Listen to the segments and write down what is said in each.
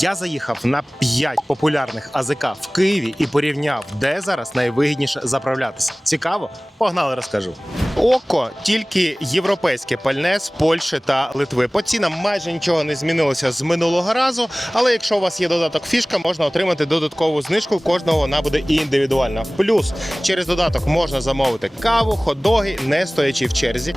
Я заїхав на 5 популярних АЗК в Києві і порівняв, де зараз найвигідніше заправлятися. Цікаво? Погнали, розкажу. Око тільки європейське пальне з Польщі та Литви. По цінам майже нічого не змінилося з минулого разу. Але якщо у вас є додаток фішка, можна отримати додаткову знижку. Кожного вона буде індивідуальна. Плюс через додаток можна замовити каву, хот-доги, не стоячи в черзі,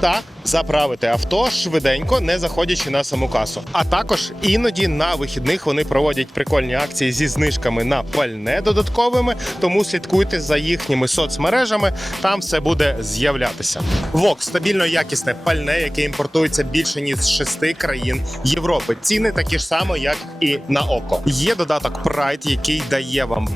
та заправити авто швиденько, не заходячи на саму касу. А також іноді на вихідних вони проводять прикольні акції зі знижками на пальне додатковими. Тому слідкуйте за їхніми соцмережами. Там все буде з'являтися. Вок стабільно якісне пальне, яке імпортується більше ніж з шести країн Європи. Ціни такі ж само, як і на око. Є додаток Pride, який дає вам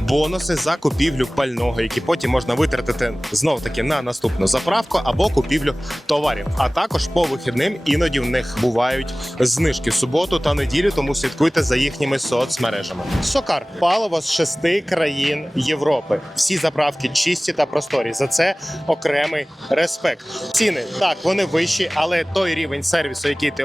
бонуси за купівлю пального, які потім можна витратити знов таки на наступну заправку або купівлю товарів. А також по вихідним іноді в них бувають знижки суботу та неділю, тому слідкуйте за їхніми соцмережами. Сокар паливо з шести країн Європи. Всі заправки чисті та просторі. За це окремий респект. Ціни так вони вищі, але той рівень сервісу, який ти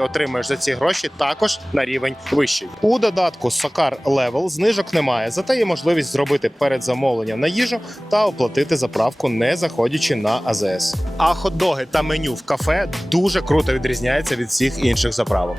отримаєш за ці гроші, також на рівень вищий. У додатку Сокар Level знижок немає, зате є можливість зробити передзамовлення на їжу та оплатити заправку, не заходячи на АЗС. А хот-доги та меню в кафе дуже круто відрізняється від всіх інших заправок.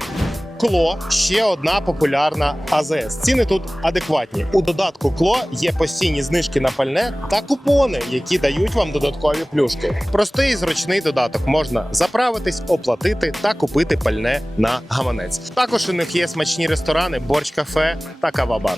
Кло ще одна популярна АЗС. Ціни тут адекватні. У додатку Кло є постійні знижки на пальне та купони, які дають вам додаткові плюшки. Простий зручний додаток можна заправитись, оплатити та купити пальне на гаманець. Також у них є смачні ресторани, борщ кафе та кава-бар.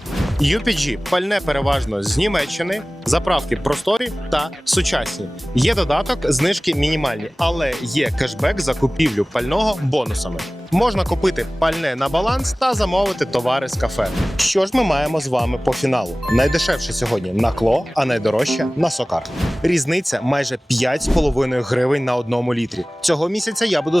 UPG – пальне переважно з Німеччини, заправки просторі та сучасні. Є додаток, знижки мінімальні, але є кешбек за купівлю пального бонусами. Можна купити пальне на баланс та замовити товари з кафе. Що ж ми маємо з вами по фіналу? Найдешевше сьогодні на кло, а найдорожче на сокар. Різниця майже 5,5 гривень на одному літрі. Цього місяця я буду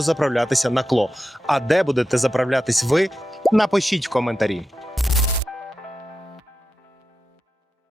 заправлятися на кло. А де будете заправлятись ви? Напишіть в коментарі.